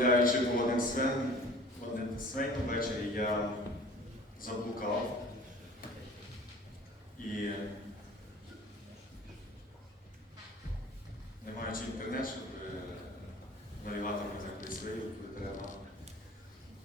гуляючи по одним свен, одним свейну ввечері, я заблукав. І не маючи інтернет, щоб е, навігатор не закрити свої, коли треба.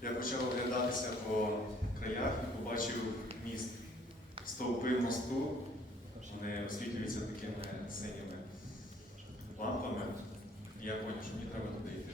Я почав оглядатися по краях і побачив міст. Стовпи мосту, вони освітлюються такими синіми лампами. І я зрозумів, що мені треба туди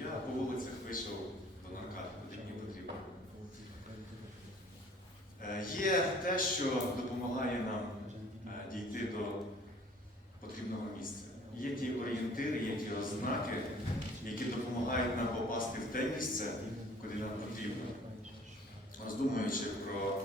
я по вулицях вийшов до наркати, куди мені потрібно. Е, Є те, що допомагає нам е, дійти до потрібного місця. Є ті орієнтири, є ті ознаки, які допомагають нам попасти в те місце, куди нам потрібно. Роздумуючи про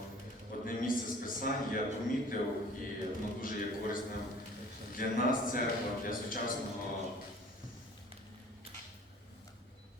одне місце з писань, я помітив, і воно дуже є корисним для нас, церква, для сучасного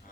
е,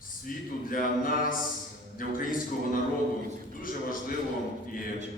світу, для нас, для українського народу. Дуже важливо і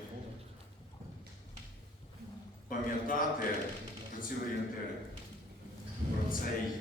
пам'ятати про ці орієнтири, про цей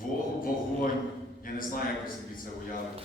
во- вогонь. Я не знаю, як ви собі це уявити.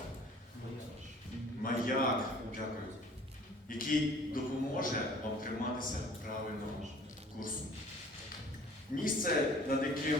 Маяк, дякую, який допоможе вам триматися правильного курсу. Місце, над яким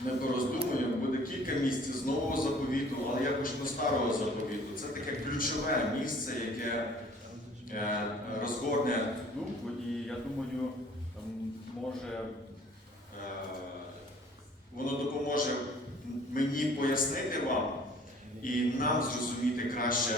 ми пороздумуємо, буде кілька місць з нового заповіту, але я почну з старого заповіту. Це таке ключове місце, яке е, розгорне думку, і я думаю, може е, воно допоможе мені пояснити вам і нам зрозуміти краще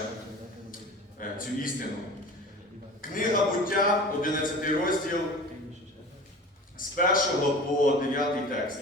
е, цю істину. Книга буття, 11 розділ, з 1 по 9 текст.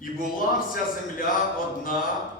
І була вся земля одна,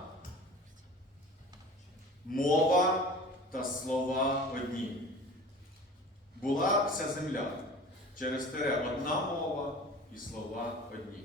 мова та слова одні. Була вся земля через тере одна мова і слова одні.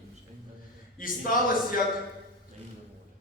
І сталося, як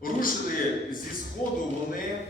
рушили зі сходу вони,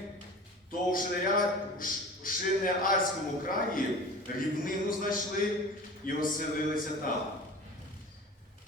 то в Шинеарському краї рівнину знайшли і оселилися там.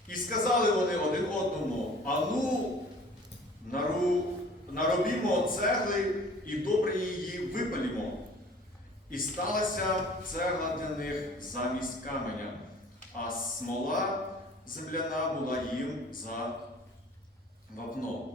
І сказали вони один одному: Ану, наробімо цегли і добре її випалімо. І сталася цегла для них замість каменя, а смола земляна була їм за вапно.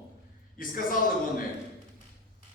І сказали вони: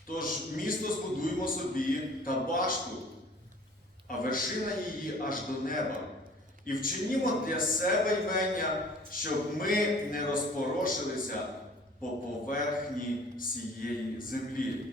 тож місто збудуємо собі та башту, а вершина її аж до неба. І вчинімо для себе ймення, щоб ми не розпорошилися по поверхні всієї землі.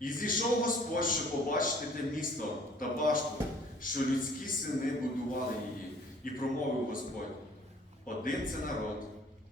І зійшов Господь, щоб побачити те місто та башту, що людські сини будували її, і промовив Господь: один це народ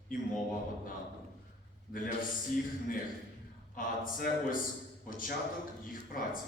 і мова одна для всіх них. А це ось початок їх праці.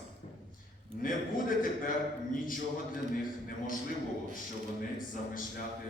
Не буде тепер нічого для них неможливого, що вони замишляти,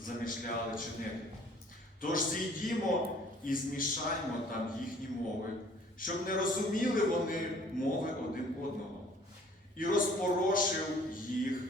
замишляли чинити. Тож зійдімо і змішаймо там їхні мови, щоб не розуміли вони мови один одного. І розпорошив їх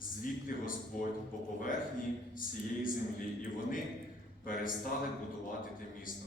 звідти Господь по поверхні всієї землі, і вони перестали будувати те місто.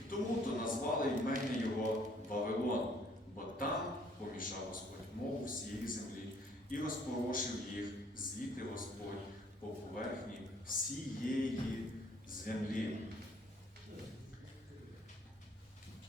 І тому то назвали імення його Вавилон, бо там помішав Господь мову всієї землі і розпорошив їх звідти Господь по поверхні всієї землі.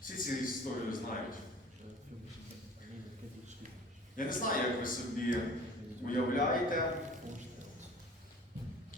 Всі ці історії знають. Я не знаю, як ви собі уявляєте,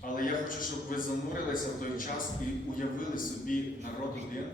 але я хочу, щоб ви занурилися в той час і уявили собі народ один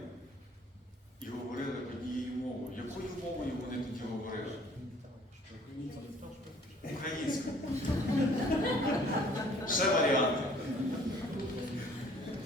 і говорили однією мовою. Якою мовою вони тоді говорили? Українською. Ще варіанти.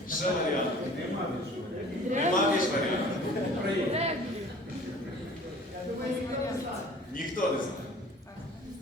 Ще варіанти. Нема більш варіантів. Ніхто не знає.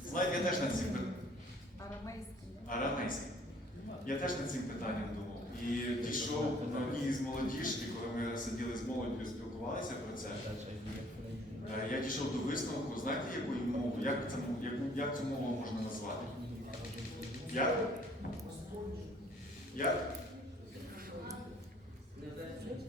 Знаєте, я теж над цим питанням. Арамейський. Я теж над цим питанням думав. І дійшов на одній з молодіжки, коли ми сиділи з молоддю, спілкувалися про це. Е, Я дійшов до висновку, знаєте, якою мовою, як, це, як цю мову можна назвати? Як? Як?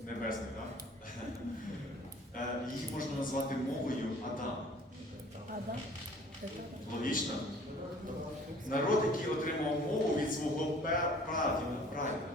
Небесний, так? Е, Її можна назвати мовою Адам. Адам. Логічно? Народ, який отримав мову від свого прадіда, прадіда.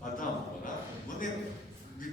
Адам, так? Вони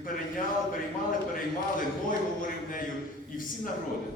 перейняли, переймали, переймали, нею, і всі народи.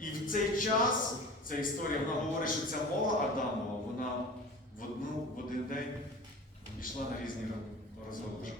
І в цей час, ця історія, вона говорить, що ця мова Адамова, вона в, одну, в один день йшла на різні розголошення.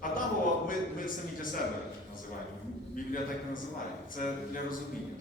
Адамова ми, ми самі для себе називаємо. Біблія так не називає. Це для розуміння.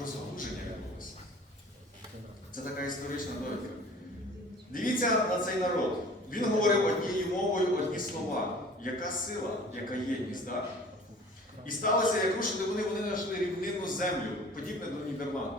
Розгалуження відбулося. Це така історична довідка. Дивіться на цей народ. Він говорив однією мовою одні слова. Яка сила, яка єдність, так? І сталося, як рушили вони, вони знайшли рівнинну землю, подібне до Нідерланд.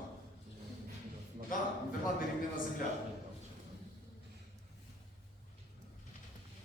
Так, Нідерланди рівнина земля.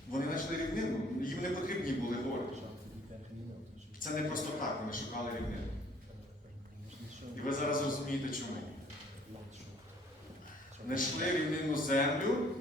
Вони знайшли рівнину, їм не потрібні були гори. Це не просто так, вони шукали рівнину. І ви зараз розумієте чому. Знайшли рівнинну землю,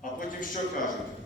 а потім що кажуть?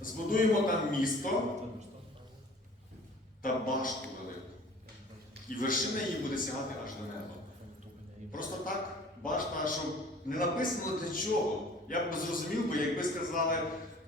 Збудуємо там місто та башту велику. І вершина її буде сягати аж до неба. Просто так, башта, що не написано для чого. Я б зрозумів би, якби сказали,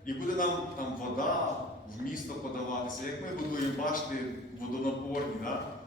і буде нам там вода в місто подаватися, як ми будуємо башти водонапорні, да?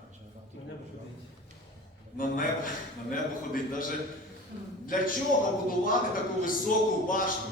на небо, на небо ходить. Даже для чого будувати таку високу башту?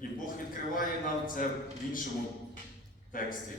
І Бог відкриває нам це в іншому тексті.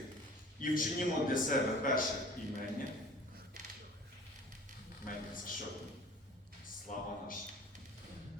І вчинімо для себе перше імення. Імення це що? Слава наша.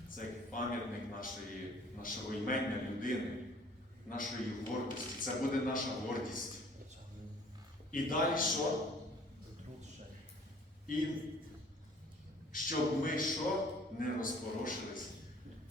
Це пам'ятник нашої, нашого імення людини, нашої гордості. Це буде наша гордість. І далі що? І щоб ми що не розпорошились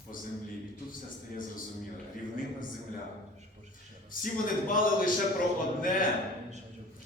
по землі. І тут все стає зрозуміло. Рівнина земля. Всі вони дбали лише про одне,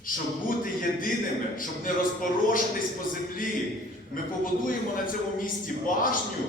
щоб бути єдиними, щоб не розпорошитись по землі. Ми побудуємо на цьому місці башню,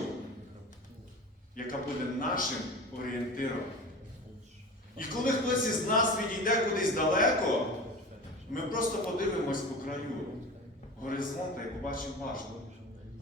яка буде нашим орієнтиром. І коли хтось із нас відійде кудись далеко, ми просто подивимось по краю горизонта і побачимо башню.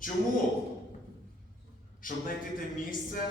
Чому? Щоб знайти те місце,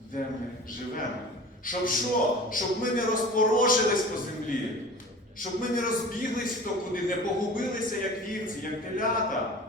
де ми живемо. Щоб що? Щоб ми не розпорошились по землі. Щоб ми не розбіглись хто куди, не погубилися, як вівці, як телята,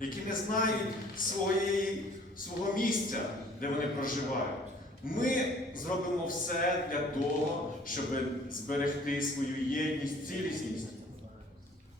які не знають своєї, свого місця, де вони проживають. Ми зробимо все для того, щоб зберегти свою єдність, цілісність.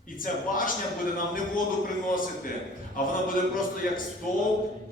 І ця башня буде нам не воду приносити, а вона буде просто як стовп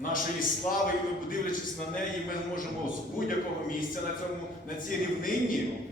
нашої слави, і ми, дивлячись на неї, ми зможемо з будь-якого місця на, цьому, на цій рівнині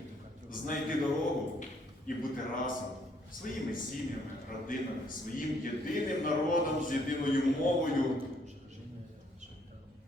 знайти дорогу і бути разом своїми сім'ями, родинами, своїм єдиним народом з єдиною мовою,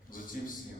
з цим всім.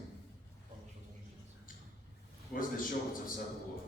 Ось для чого це все було.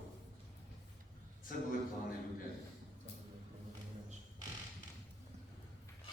Це були плани людей.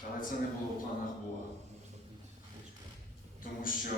Але це не було в планах Бога. Тому що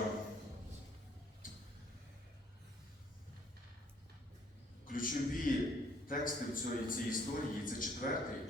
ключові тексти в цій, історії це четвертий,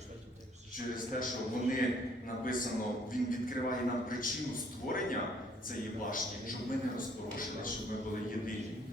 через те, що вони написано, він відкриває нам причину створення цієї башні, щоб ми не розпорошилися, щоб ми були єдині.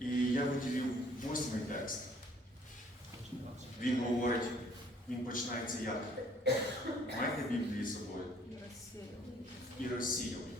І я виділив восьмий текст. Він говорить, він починається як? Маєте Біблії з собою? І розсіяв.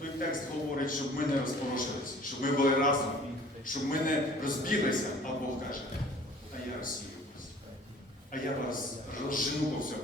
Той текст говорить, щоб ми не розпорошилися, щоб ми були разом, щоб ми не розбіглися, а Бог каже, а я розсію вас. А я вас розжену по всьому.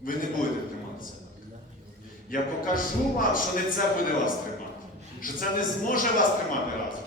Ви не будете триматися. Я покажу вам, що не це буде вас тримати, що це не зможе вас тримати разом.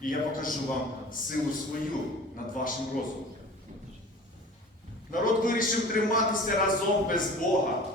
І я покажу вам силу свою над вашим розумом. Народ вирішив триматися разом без Бога.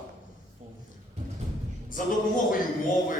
За допомогою мови,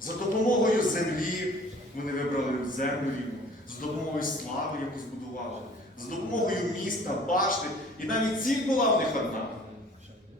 за допомогою землі. Вони вибрали землю рівну. з допомогою слави, яку збудували, з допомогою міста, башти. І навіть ціль була в них одна.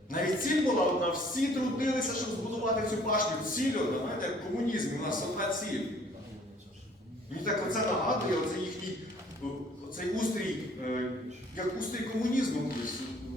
Навіть ціль була одна, всі трудилися, щоб збудувати цю башню. Ціль одна, знаєте, як в у нас одна ціль. Мені так оце нагадує, оце їхній оцей устрій, е, як устрій комунізму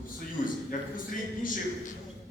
у Союзі, як устрій інших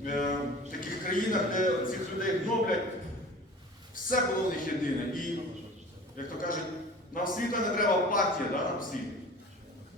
е, таких країнах, де цих людей гноблять. Все було в них єдине. І, як то кажуть, нам світла не треба партія, да, нам світ.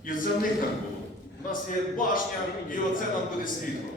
І це в них так було. У нас є башня, і оце нам буде світло.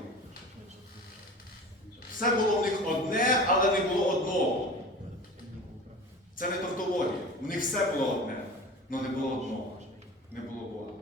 Все було в них одне, але не було одного. Це не тавтологія. В них все було одне, але не було одного. Не було Бога.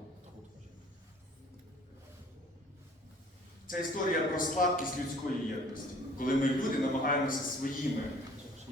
Це історія про слабкість людської єдності, коли ми люди намагаємося своїми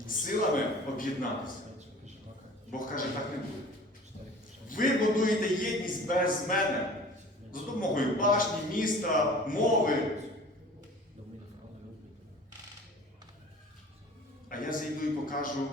силами об'єднатися. Бог каже, так не буде. Ви будуєте єдність без мене. За допомогою башні, міста, мови. А я зайду і покажу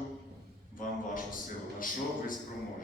вам вашу силу, на що ви спроможні.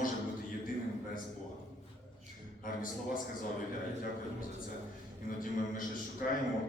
Не зможе бути єдиним без Бога. Гарні слова сказав Ілля, і дякуємо за це. Іноді ми, ми щось шукаємо.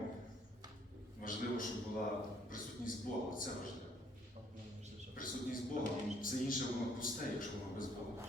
Важливо, щоб була присутність Бога. Це важливо. Присутність Бога. Все інше воно пусте, якщо воно без Бога.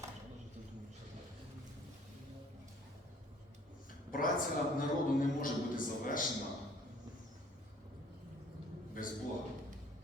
Праця народу не може бути завершена без Бога.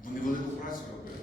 Вони велику працю робили.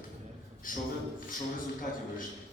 Що, ви, що в результаті вийшло?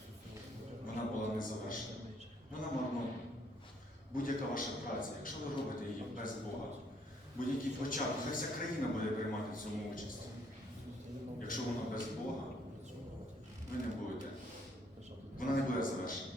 Вона завершена. Вона марнова. Будь-яка ваша праця, якщо ви робите її без Бога, будь-який початок, хай вся країна буде приймати цьому участь. Якщо воно без Бога, ви не будете. Вона не буде завершена.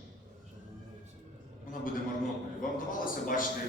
Вона буде марнотною. Вам давалося бачити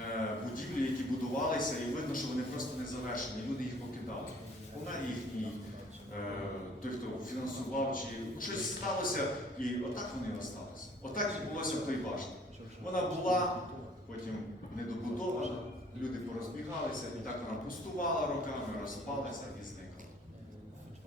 е, будівлі, які будувалися, і видно, що вони просто не завершені. Люди їх покидали. Вона їхній, той, хто фінансував, чи щось сталося, і отак вони і осталися. Отак відбулося в той башні. Вона була, потім недобудована, люди порозбігалися, і так вона пустувала роками, розпалася і зникла.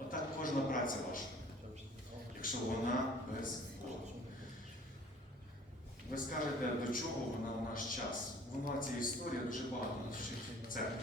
Отак кожна праця ваша, якщо вона без Бога. Ви скажете, до чого вона в наш час? Вона ця історія дуже багато нас вчить. Церква.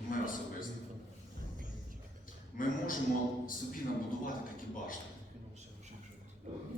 Ми особисто. Ми можемо собі набудувати такі башти.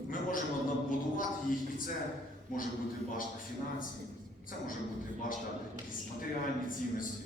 Ми можемо набудувати їх, і це може бути башта фінансів, це може бути башта якісь матеріальні цінності,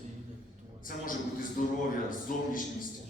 це може бути здоров'я, зовнішність.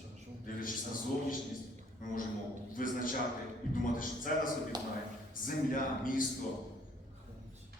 Дивлячись на зовнішність, ми можемо визначати і думати, що це нас об'єднає. Земля, місто.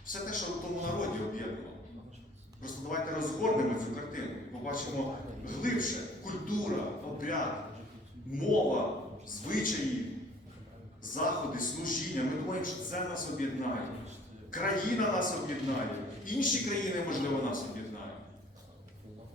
Все те, що в тому народі об'єднувало. Просто давайте розгорнемо цю картину, побачимо глибше культура, обряд, мова, звичаї, заходи, служіння. Ми думаємо, що це нас об'єднає. Країна нас об'єднає. Інші країни, можливо, нас об'єднають.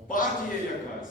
Партія якась.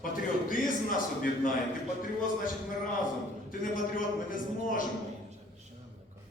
Патріотизм нас об'єднає. Ти патріот, значить ми разом. Ти не патріот, ми не зможемо.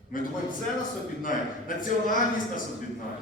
Ми думаємо, це нас об'єднає. Національність нас об'єднає.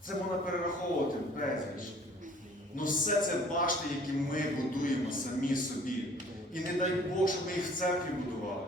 Це можна перераховувати безліч. Ну все це башти, які ми будуємо самі собі. І не дай Бог, щоб ми їх в церкві будували.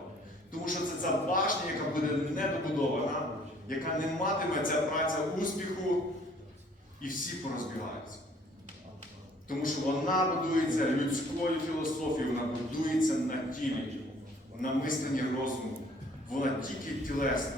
Тому що це ця башня, яка буде недобудована, яка не матиме ця праця успіху, і всі порозбігаються. Тому що вона будується людською філософією, вона будується на тілі, на мисленні розуму. Вона тільки тілесна.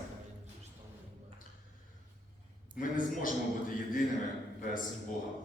Ми не зможемо бути єдиними без Бога.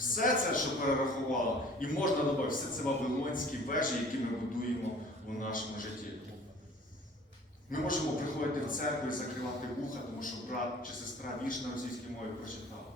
Все це, що перерахувало, і можна додати, все це вавилонські вежі, які ми будуємо у нашому житті. Ми можемо приходити в церкву і закривати вуха, тому що брат чи сестра вірш на російській мові прочитав.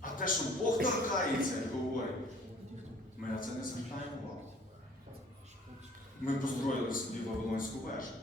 А те, що Бог торкається і говорить, ми на це не звертаємо увагу. Ми построїли собі Вавилонську вежу.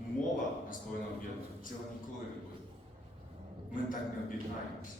Мова нас повинна об'єднувати. Цього ніколи не буде. Ми так не об'єднаємося.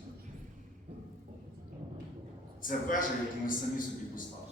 Це вежа, яку ми самі собі поставили.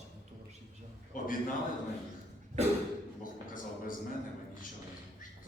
Об'єднали на їх. Бог показав, без мене ви нічого не зможете.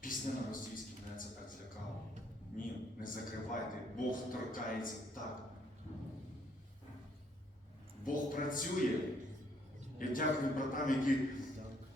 Пісня на російській мене це так злякало. Ні, не закривайте. Бог торкається так. Бог працює. Я дякую братам, які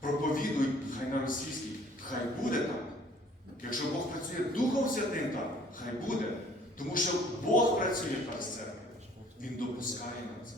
проповідують, хай на російській, хай буде так. Якщо Бог працює Духом Святим так, хай буде. Тому що Бог працює так з церкви. Він допускає на це.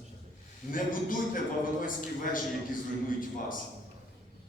Не будуйте вавилонські вежі, які зруйнують вас,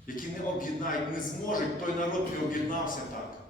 які не об'єднають, не зможуть, той народ не об'єднався так.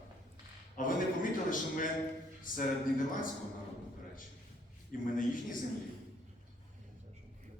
А ви не помітили, що ми серед нідерландського народу, до речі, і ми на їхній землі.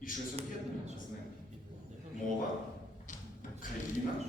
І щось об'єднує з ним. Мова, країна.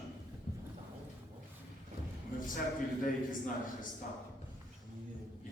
Ми в церкві людей, які знають Христа.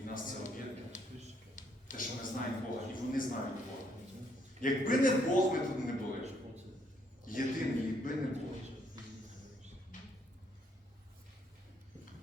Нас це об'єднує. Те, що ми знаємо Бога, і вони знають Бога. Якби не Бог, ми тут не були. Єдиний, якби не Бог.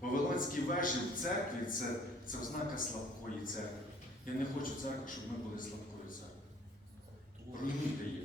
Вавилонські вежі в церкві це, це ознака слабкої церкви. Я не хочу церкви, щоб ми були слабкою церквою. Руйнуйте їх.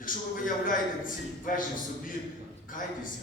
Якщо ви виявляєте ці вежі собі, кайтеся.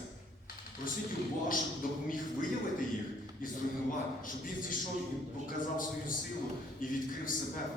Просіть у Бога, щоб допоміг виявити їх і зруйнувати, щоб він зійшов і показав свою силу і відкрив себе.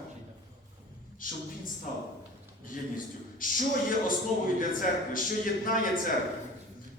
Щоб він став єдністю. Що є основою для церкви? Що єднає церкву?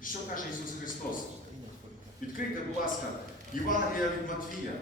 Що каже Ісус Христос? Відкрийте, будь ласка, Євангелія від Матвія.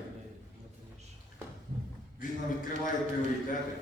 Він нам відкриває пріоритети.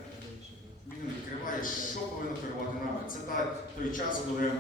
Він відкриває, що повинно керувати нами. Це той час, коли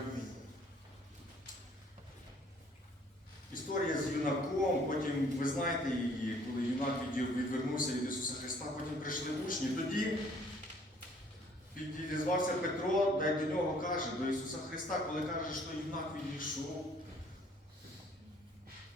історія з юнаком, потім ви знаєте її, коли юнак відвернувся від Ісуса Христа, потім прийшли учні. Тоді підізвався Петро, де до нього каже, до Ісуса Христа, коли каже, що юнак відійшов.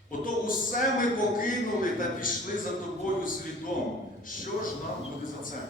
Ото усе ми покинули та пішли за тобою слідом. Що ж нам буде за це?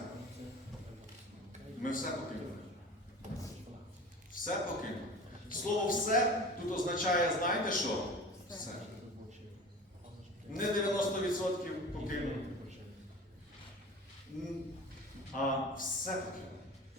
Ми все покинули. Все покинули. Слово все тут означає, знаєте що? Все. Не 90% покинули, а все покинули.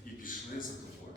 І пішли за тобою.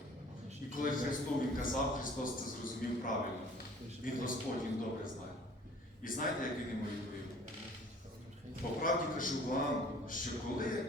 І коли Христу Він казав, Христос це зрозумів правильно. Він Господь, Він добре знає. І знаєте, як він йому відповів? По правді кажу вам, що коли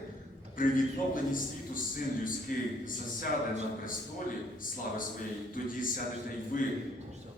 при відновленні світу син людський засяде на престолі слави своєї, тоді сядете й ви,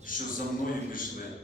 що за мною пішли,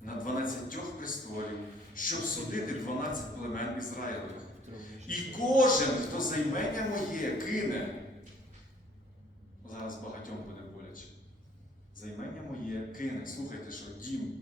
на дванадцятьох престолів, щоб судити дванадцять племен Ізраїлевих. І кожен, хто займення моє кине, зараз багатьом буде боляче. Займення моє кине. Слухайте, що дім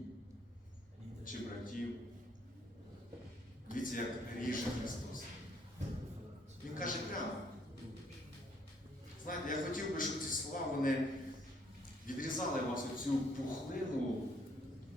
чи братів. Дивіться, як ріже Христос. Він каже прямо. Знаєте, я хотів би, щоб ці слова вони відрізали вас оцю пухлину,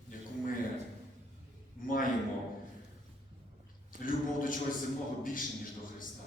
яку ми маємо. Любов до чогось земного більше, ніж до Христа.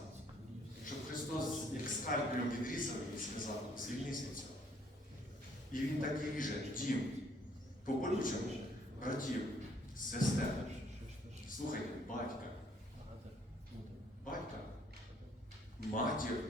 Щоб Христос, як скальпелем відрізав і сказав, звільнися цього. І Він так і ріже дім по болючому братів, сестер. Слухайте, батька, батька, матір.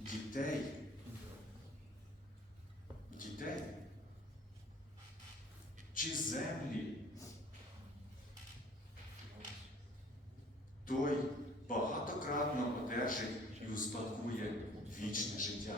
Дітей. Чи землі. Той багатократно одержить і успадкує вічне життя.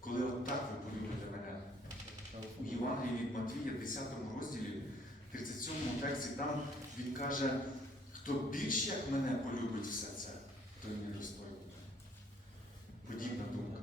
Коли отак ви полюбите мене. У Євангелії від Матвія, 10 розділі, 37 тексті, там він каже, хто більш як мене полюбить все це, той не достойний. Подібна думка.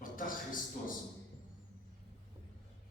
Отак Христос.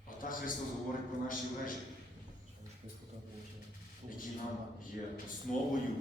Отак Христос говорить про наші вежі, які нам є основою,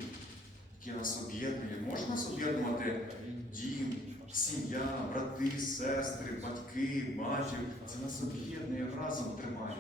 які нас об'єднує. Може нас об'єднувати дім, сім'я, брати, сестри, батьки, матір. Це нас об'єднує, разом тримає.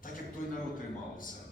Так як той народ тримав усе.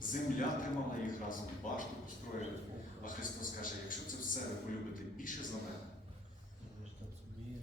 Земля тримала їх разом, башти построїли. А Христос каже, якщо це все ви полюбите більше за мене,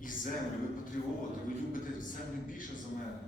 і землю, ви патріоти, ви любите землю більше за мене,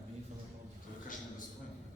то ви каже, недостойні мене.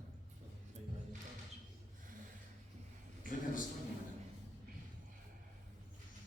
Ви недостойні мене.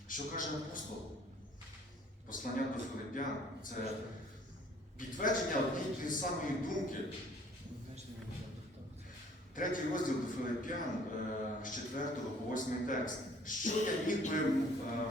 Що каже апостол? Послання до Филиппян це підтвердження однієї самої думки. Третій розділ до Филиппян е, з 4 по 8 текст. Що я міг би е,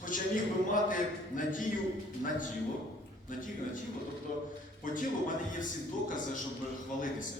Хоча міг би мати надію на тіло, надію на тіло, тобто по тілу в мене є всі докази, щоб хвалитися.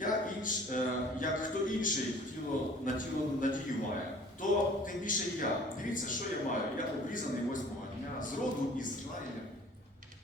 Я інш, е, як хто інший тіло, на тіло надію має, то тим більше я. Дивіться, що я маю. Я обрізаний восьмого дня з роду Ізраїля.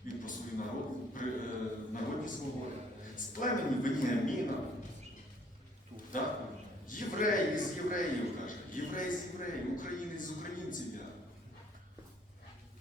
Він по своїй народу, при, е, народні свободи. З племені Веніаміна. Так? Євреї з євреїв, каже. Єврей з євреїв, українець з українців я.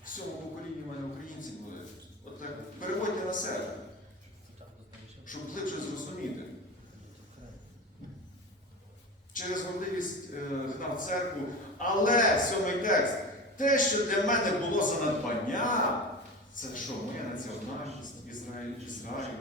В сьому поколінні мене українці були. От так переводьте на себе, щоб глибше зрозуміти. Через гордивість е, гнав церкву. Але сьомий текст. Те, що для мене було занадбання, це що, моя національність, Ізраїль, Ізраїль,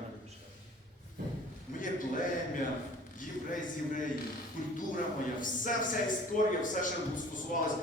моє плем'я, єврей з євреїв, культура моя, все, вся історія, все, що стосувалося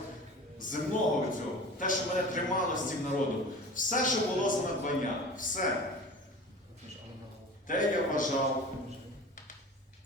земного цього, те, що мене тримало з цим народом, все, що було занадбання, все. Те я вважав.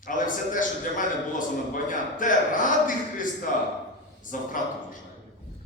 Але все те, що для мене було занадбання, те ради Христа за втрату вважаю.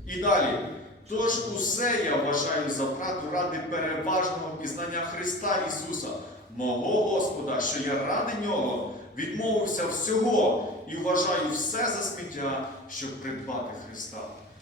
І далі. Тож усе я вважаю за втрату ради переважного пізнання Христа Ісуса, мого Господа, що я ради Нього відмовився всього і вважаю все за сміття, щоб придбати Христа.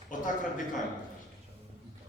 Отак радикально.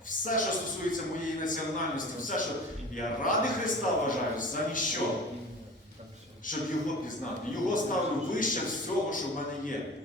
Все, що стосується моєї національності, все, що я ради Христа вважаю, за ніщо щоб його пізнати. Його ставлю вище всього, що в мене є.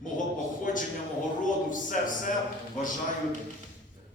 Мого походження, мого роду, все-все вважаю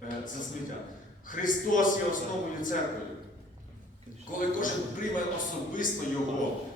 е, за сміття. Христос є основою церкви. Коли кожен прийме особисто Його,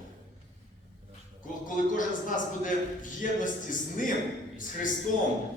коли- кожен з нас буде в єдності з Ним, з Христом,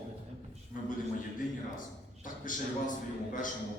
ми будемо єдині разом. Так пише Іван в своєму першому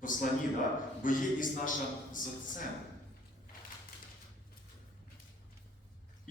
посланні, да? бо єдність наша з Отцем.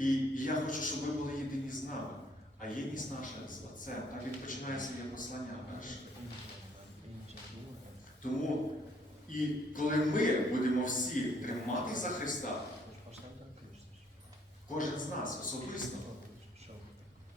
І я хочу, щоб ви були єдині з нами, а єдність наша з Отцем. Так він починає своє послання перше. Тому, і коли ми будемо всі тримати за Христа, кожен з нас особисто,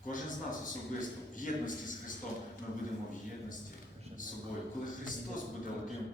кожен з нас особисто в єдності з Христом, ми будемо в єдності з собою. Коли Христос буде одним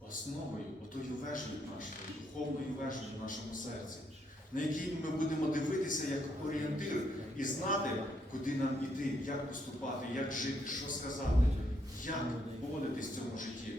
основою, отою вежею нашою, духовною вежею в нашому серці, на якій ми будемо дивитися як орієнтир і знати, куди нам іти, як поступати, як жити, що сказати, як поводитись в цьому житті.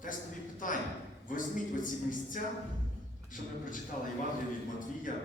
Тестові питання. Візьміть оці місця, що ми прочитали Євангелія від Матвія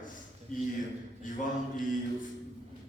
і Іван і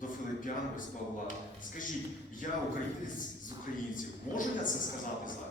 до Филип'ян без Павла. Скажіть, я українець з українців, можу я це сказати зараз?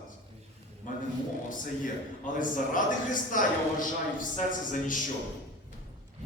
У мене мова, все є. Але заради Христа я вважаю все це за ніщо.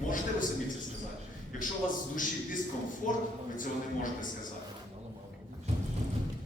Можете ви собі це сказати? Якщо у вас з душі дискомфорт, ви цього не можете сказати.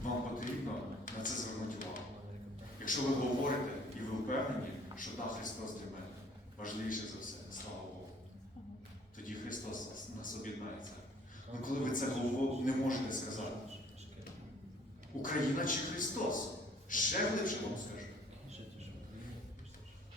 Вам потрібно на це звернути увагу. Якщо ви говорите і ви впевнені, що так Христос для мене важливіше за все, слава Богу. Тоді Христос нас об'єднається. Ну коли ви це не можете сказати, Україна чи Христос? Ще глибше вам скажу.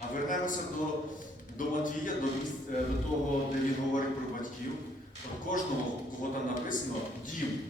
А вернемося до, до Матвія, до, е, до того, де він говорить про батьків. От кожного, кого там написано, дім.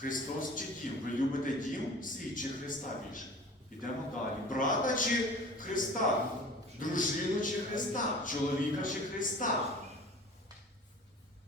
Христос чи дім? Ви любите дім свій чи Христа більше? Йдемо далі. Брата чи Христа? Дружину чи Христа? Чоловіка чи Христа?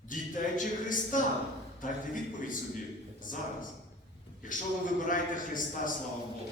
Дітей чи Христа? Дайте відповідь собі зараз. Якщо ви вибираєте Христа, слава Богу,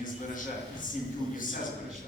Він збереже і сім'ю, і все збереже.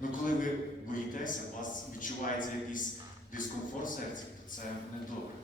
Ну коли ви боїтеся, у вас відчувається якийсь дискомфорт в серці, то це не добре.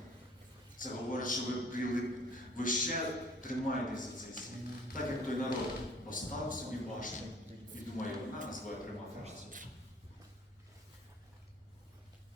Це говорить, що ви прилип, ви ще тримаєтесь за цей світ. Так як той народ поставив собі башню і думає, вона буде тримати рацію.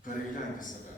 Перегляньте себе.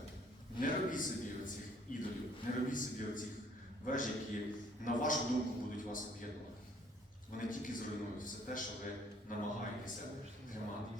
Не робіть собі оцих ідолів, не робіть собі оцих веж, які, на вашу думку, будуть вас об'єднувати. Вони тільки зруйнують все те, що ви намагаєтеся тримати.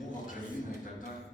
Мова країна і так далі.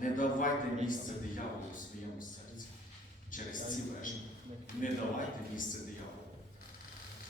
Не давайте місце дияволу у своєму серці через ці вежі. Не давайте місце дияволу.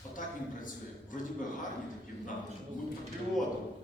Отак він працює. Вроді би гарні такі напрямки, патріотом.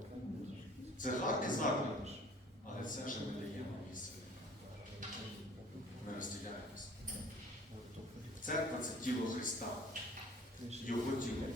Це гарний заклик, але це вже не даємо місце. Ми Церква це тіло Христа, Його тіло.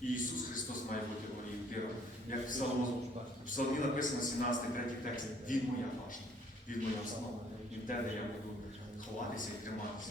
І Ісус Христос має бути орієнтиром. Як в Псалмі написано 17, третій текст, Він моя башня, Він моя слава. І те, де я буду ховатися і триматися.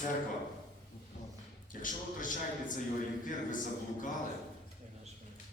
Церква. Якщо ви втрачаєте цей орієнтир, ви заблукали,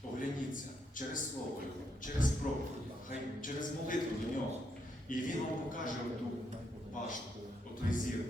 огляніться через слово, Його, через проповідь, через молитву до нього. І він вам покаже ту башню отой зір,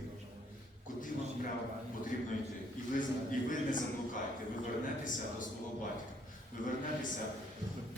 куди вам прямо потрібно йти. І ви, і ви не заблукаєте, ви вернетеся до свого батька, ви вернетеся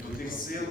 до тих сил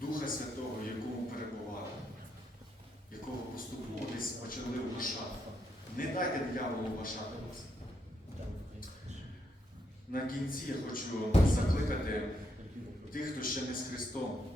Духа Святого, в якому перебували, якого поступово десь почали вгашати. Не дайте дияволу вгашати вас. На кінці я хочу закликати тих, хто ще не з Христом,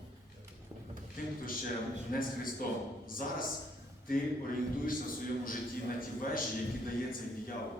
тим, хто ще не з Христом. Зараз ти орієнтуєшся в своєму житті на ті вежі, які дає цей диявол,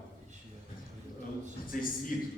цей світ.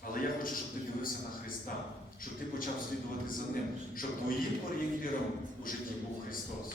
Але я хочу, щоб ти дивився на Христа, щоб ти почав слідувати за ним, щоб твоїм орієнтиром у житті був Христос.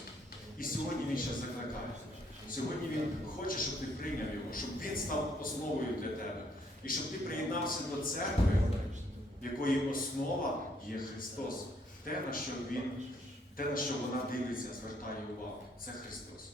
І сьогодні Він ще закликає. Сьогодні Він хоче, щоб ти прийняв його, щоб він став основою для тебе. І щоб ти приєднався до церкви, в якої основа є Христос. Те, на що він, те, на що вона дивиться, звертає увагу. Це Христос.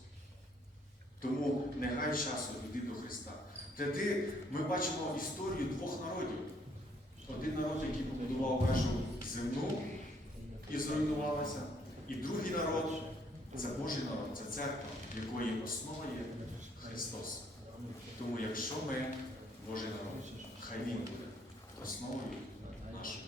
Тому не гай часу, йди до Христа. Тоді ми бачимо історію двох народів. Один народ, який побудував вежу земну і зруйнувалася, і другий народ це Божий народ, це церква, в якої основа є Христос. Тому якщо ми Божий народ, хай Він буде основою нашою,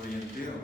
орієнтиром,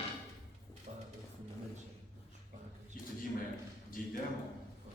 і тоді ми дійдемо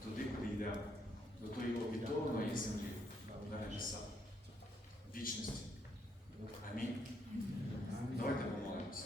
туди, куди йдемо, до тої обітованої землі, на небеса, вічності. Амінь. Давайте помолимося.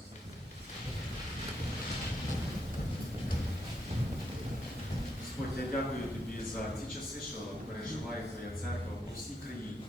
Господь, я дякую тобі за ті часи, що переживає Твоя церква по всій країні,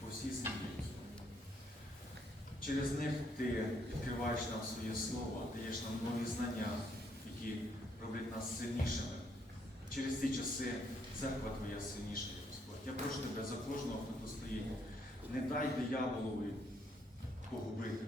по всій землі. Через них ти відкриваєш нам своє слово, даєш нам нові знання, які роблять нас сильнішими. Через ці часи церква Твоя сильніша, Господь. Я прошу тебе за кожного, хто стоїть. Не дай дияволові погубити.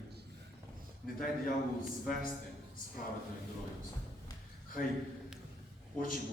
Не дай дияволу звести з твої дороги. Господь. Хай очі будуть.